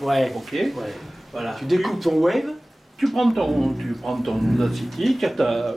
Ouais. ok. Ouais. Voilà. Tu découpes ton wave. Tu prends ton, tu prends ton Audacity, ta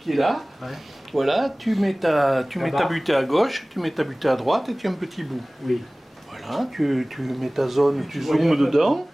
qui est là. Ouais. Voilà, tu mets ta, tu mets ta Là-bas. butée à gauche, tu mets ta butée à droite et tu as un petit bout. Oui. Voilà, tu, tu mets ta zone, tu zoomes dedans.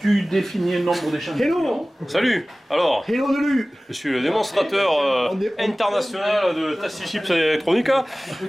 Tu définis un nombre d'échantillons. Hello Salut Alors, Hello de lui je suis le démonstrateur euh, On est- on- international de Tasty Chips Electronica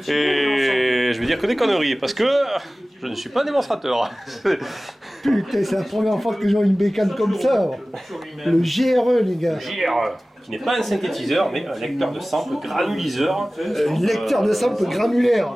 et je vais dire que des conneries parce que je ne suis pas démonstrateur. Putain, c'est la première fois que je vois une bécane comme ça. Le GRE, les gars. JR, qui n'est pas un synthétiseur mais un lecteur de sample granuliseur. Un lecteur de sample granulaire.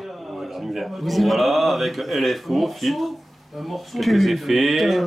Granulaire. Voilà, avec LFO, filtre, Un morceau effets.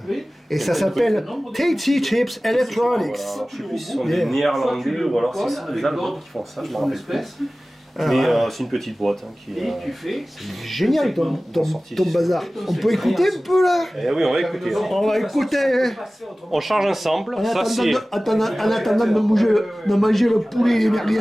complet. Et ça s'appelle Tasty Chips Electronics. Voilà, je sais plus si ce sont des néerlandais ou alors si c'est des allemands qui font ça, je me rappelle plus. espèce. Mais euh, c'est une petite boîte hein, qui. Et euh, tu fais. Génial ton, ton, ton bazar. On peut écouter un peu là Eh oui, on va écouter. On va écouter. On charge un sample, En ça attendant, c'est. de, attendant- en attendant de, manger, de manger le poulet et les merguez.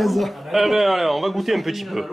Eh ben, allez, on va goûter un petit peu.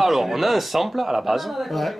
Alors, on a un sample à la base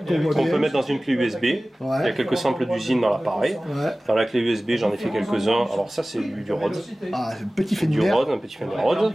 qu'on voit qu'on peut mettre dans une clé USB. Il y a quelques samples d'usine dans l'appareil. Ouais. Dans la clé USB, j'en ai fait quelques-uns. Alors ça, c'est du, du Rhodes. Ah, c'est un petit Du Fender. Rhodes, un petit Fender Rhodes,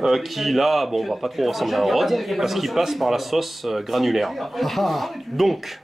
euh, qui là, bon, va pas trop ressembler à un Rhodes, parce qu'il passe par la sauce euh, granulaire. Ah, ah. Donc,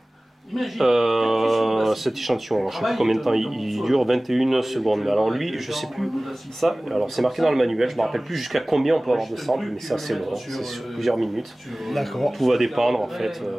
euh, cet échantillon, je sais plus combien de temps il, il dure, 21 secondes. Mais alors lui, je sais plus, ça, alors c'est marqué dans le manuel, je me rappelle plus jusqu'à combien on peut avoir de samples, mais c'est assez long, c'est sur plusieurs minutes. D'accord. Tout va dépendre en fait. euh,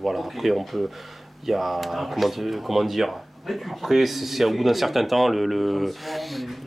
voilà, après on peut. Il y a. Comment, te- comment dire Après, c'est au bout d'un certain temps, le, le,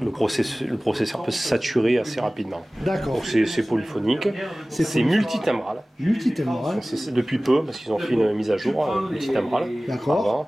le, process- le processeur peut se saturer assez rapidement. D'accord. Donc c'est polyphonique, c'est multitimbral. C'est c'est depuis peu, parce qu'ils ont fait une mise à jour, euh, multitimbral. D'accord.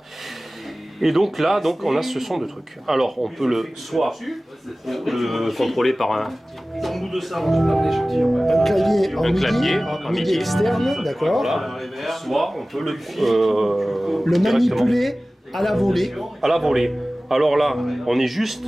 Et donc là, donc, on a ce son de trucs. Alors, on peut le soit le contrôler par un. Un clavier en Un midi, clavier en midi midi. externe, d'accord. soit on peut le, euh, Le manipuler à la volée. à la volée. Alors là, on est juste,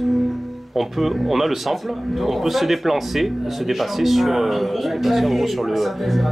on peut, on a le sample, on peut se déplacer, se dépasser sur, euh, se déplacer en gros sur le,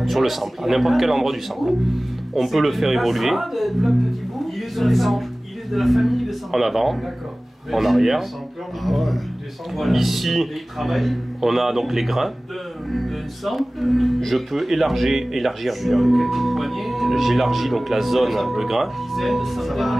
sur le sample, à n'importe quel endroit du sample. On peut le faire évoluer Il est sur les samples. Il est de la famille des samples. en avant, en arrière. Voilà. Ici, on a donc les grains. Je peux élargir, élargir, j'élargis donc la zone de grain.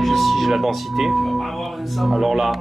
Ici, j'ai la densité, Tu vas avoir un sample Alors là,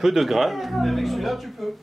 peu de peux.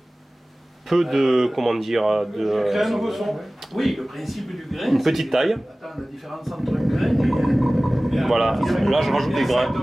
peu de, comment dire, de, nouveau son. Oui, le principe du grain. une petite taille. Grain Voilà. Là, je rajoute des grains.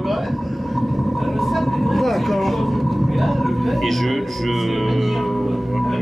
D'accord. Grain, et je, je-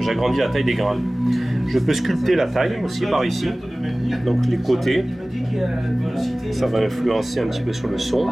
j'agrandis la taille des grains. Je peux sculpter la taille aussi par ici, donc les côtés, ça va influencer un petit peu sur le son.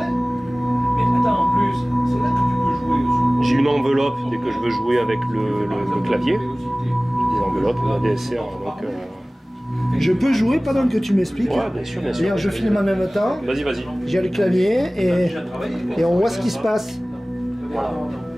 J'ai une enveloppe dès que je veux jouer avec le, le- le clavier, des enveloppes ADSR, donc euh, Je peux jouer pendant que tu m'expliques. ouais, bien sûr, bien sûr. Je filme en même temps, Vas-y, vas-y. j'ai le clavier et, et on voit ce qui se passe.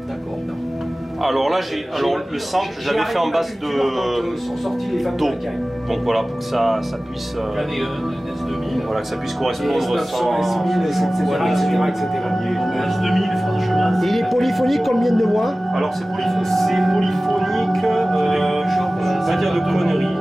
D'accord. Alors là, j'ai, alors le sample, j'avais fait en base de d'eau, donc voilà pour que ça, ça puisse, euh, S2000. voilà que ça puisse correspondre sans. Un S2000, franchement. Et il est polyphonique combien de voix? Alors c'est polypho- c'est polyphonique, euh, on va dire de conneries.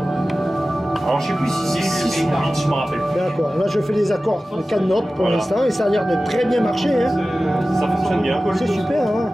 Alors je sais plus si c'est 6 ou 8, je me rappelle plus. D'accord, là je fais les accords de 4 notes pour Voilà. l'instant et ça a l'air de très bien marcher. Hein. Ça fonctionne bien. C'est super. Hein.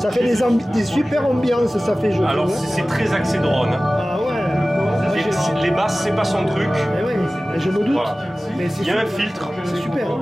Ça fait des, super ambiances, ça fait je Alors hein. c'est très axé drone. Ah ouais. Les, les basses, c'est pas son truc. Eh oui, je me doute. Voilà. Mais Il y a un filtre. C'est super. hein.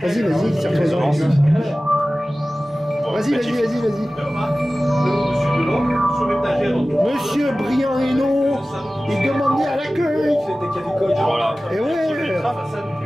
Vas-y, vas-y, raison. Bon, Vas-y, vas-y, vas-y, vas-y. Monsieur Brian Reno, il demandait à l'accueil. Voilà. Et ouais,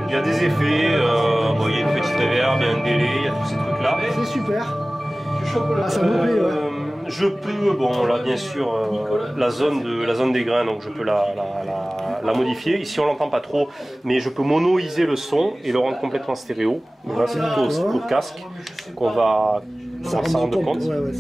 Il y a des effets, euh, bon, il y a une petite réverb, il y a un délai, il y a tous ces trucs-là. c'est super. Ah, ça me plaît, ouais. Euh, je peux, bon là bien sûr, euh, la, zone de, la zone des grains, donc je peux la, la- la- la modifier. Ici on l'entend pas trop, mais je peux monoiser le son et le rendre complètement stéréo. Donc là c'est plutôt au, au casque qu'on va s'en rend rende compte. Ouais, ouais.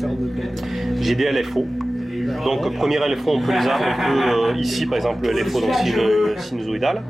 J'ai des LFO. Donc premier LFO on peut les avoir, on peut, euh, ici par exemple le LFO donc sinu- sinusoïdal.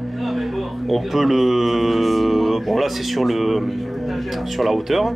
On peut le, bon là c'est sur le sur la hauteur.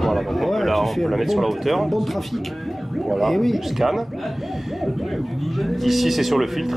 Voilà, donc on Ouais, peut la, on peut mettre bon- sur la hauteur. Bon trafic. Voilà, Eh oui. je scanne. Ici, c'est sur le filtre.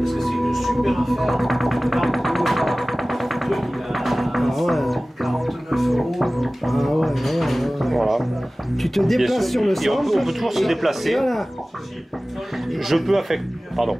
Parce que c'est une super affaire? Ah ouais. 49 euros. Ah ouais, ouais. Voilà. Tu te déplaces sur le Et on centre. peut- on peut toujours se et- déplacer. et Voilà. Je peux affecter. Pardon.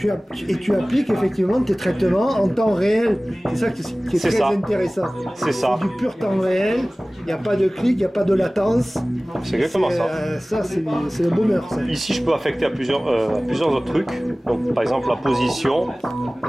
Tu et tu appliques effectivement tes traitements en temps réel. C'est ça qui, qui est très ça. intéressant. C'est ça. du pur temps réel. Il n'y a pas de clic, il n'y a pas de latence. C'est exactement ça. euh, ça, c'est le bonheur. Ça. Ici, je peux affecter à plusieurs, euh, à plusieurs autres trucs. Donc, par exemple, la position,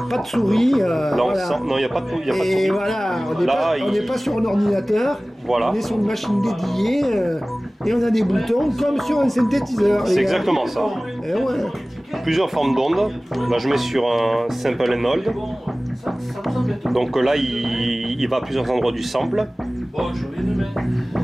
Pas de souris. euh. Non, il n'y a pas de, y a pas de Et souris. voilà, on n'est Là, pas, on il- n'est pas sur un ordinateur. Voilà. On est sur une machine dédiée euh, et on a des boutons comme sur un synthétiseur. C'est exactement ça. Ouais. Plusieurs formes d'ondes. Là, je mets sur un sample and hold. Donc là, il, il va à plusieurs endroits du sample.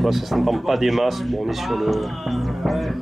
Là, ça s'entend pas des masses. Bon, on est sur le.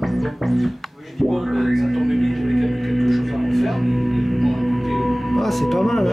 Je dis, bon, ça tombe bien, j'avais quand même quelque chose à refaire. Bon, écoutez, Ah, c'est pas mal. Hein.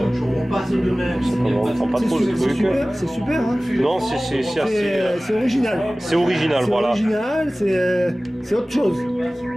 On pas trop c'est truc. super, c'est super. Hein. Non, c'est c'est- c'est assez. C'est euh, c'est original. C'est original, C'est voilà. original, c'est euh, c'est autre chose.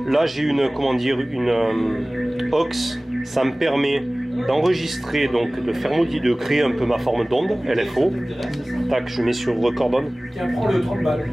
Là, j'ai une, comment dire, une euh, aux. Ça me permet d'enregistrer, donc de faire modi, de créer un peu ma forme d'onde, LFO. Tac, je mets sur record on. Tiens, prends le 30 balles.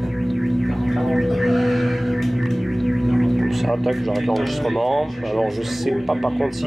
Comme ça, tac, j'arrête l'enregistrement. Alors, je sais pas par contre si.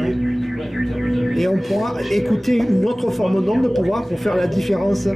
Et on pourra écouter une autre forme d'onde pour voir, pour faire la différence.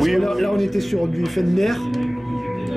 Oui, là, là, on était sur du Fender.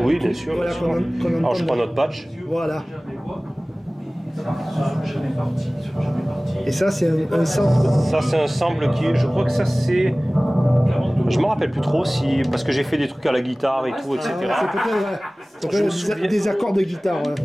Oui, bien sûr. Voilà, bien sûr. Alors, je prends notre patch. Voilà. Et ça, c'est un, un sample. Ça, c'est un sample qui est. Je crois que ça, c'est. Je me rappelle plus trop si. Parce que j'ai fait des trucs à la guitare et tout, etc. Ah, c'est peut-être souviens- des, accords de guitare. ouais.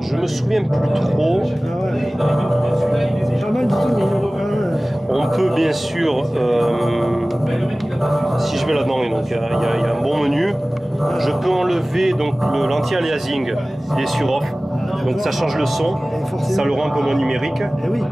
Je me souviens plus trop. Ah ouais. Pas mal du tout. Ouais. On peut bien sûr, euh, si je vais là-dedans, il y, a- y y un bon menu, je peux enlever donc l'anti-aliasing, il est sur off, donc ça change le son, ça le rend un peu moins numérique. Eh oui.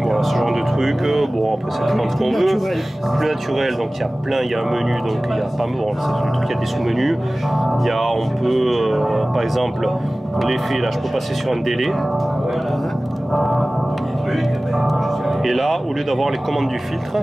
Voilà, ce genre de truc. Bon, après, ça dépend de ce qu'on veut. Plus naturel, donc il y a plein, il y a un menu, donc il y a pas bon, c'est le truc, il y a des sous-menus. Il y a, on peut, euh, par exemple, l'effet, là, je peux passer sur un délai. Et là, au lieu d'avoir les commandes du filtre,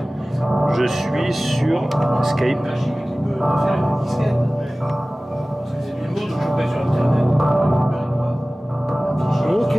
je suis sur Escape. Ok.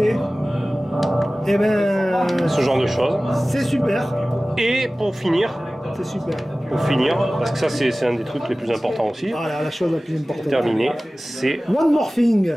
Eh ben, Ce genre de choses. c'est super. Et pour finir, C'est super. pour finir, parce que ça c'est c'est un des trucs les plus importants aussi, Voilà, la chose la plus importante. terminé, c'est One more thing.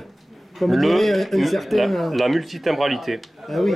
Comme le, dirait un, un mu- certain. la, euh, la multitimbralité. Ah oui.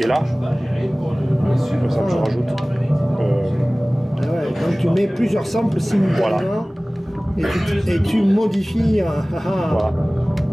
Et là, comme ça je rajoute. euh, Ah ouais, quand tu mets plusieurs samples simultanément et, tu, et tu modifies. euh, ah, ah. voilà.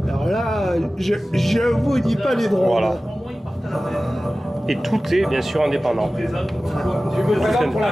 Alors là, je, je vous dis pas les droits. Voilà. Et tout est bien sûr indépendant. Je me pour la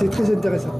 c'est très intéressant.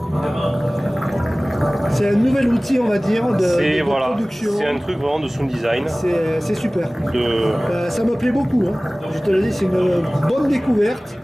C'est un nouvel outil, on va dire, de, de- C'est de voilà, production. c'est un truc vraiment de sound design. C'est c'est super. De, Euh, ça me plaît beaucoup. hein. Je te le dis, c'est une bonne découverte.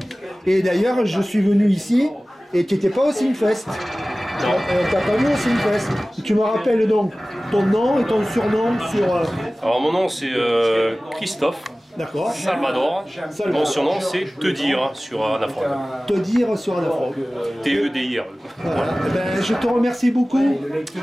Et d'ailleurs, je suis venu ici et tu n'étais pas au Simfest. Euh, T'as pas vu au Simfest. Tu me rappelles donc ton nom et ton surnom sur. euh, Alors mon nom c'est euh, Christophe D'accord. Salvador. Salvador. Mon surnom c'est Te dire sur Anafrog. Te dire sur un afro. T-E-D-I-R. Voilà. Eh ben, je te remercie beaucoup.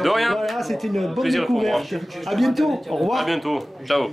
De rien. Voilà, c'était une bonne Plaisir pour moi. découverte. À bientôt. Au revoir. À bientôt. Ciao.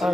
Ah,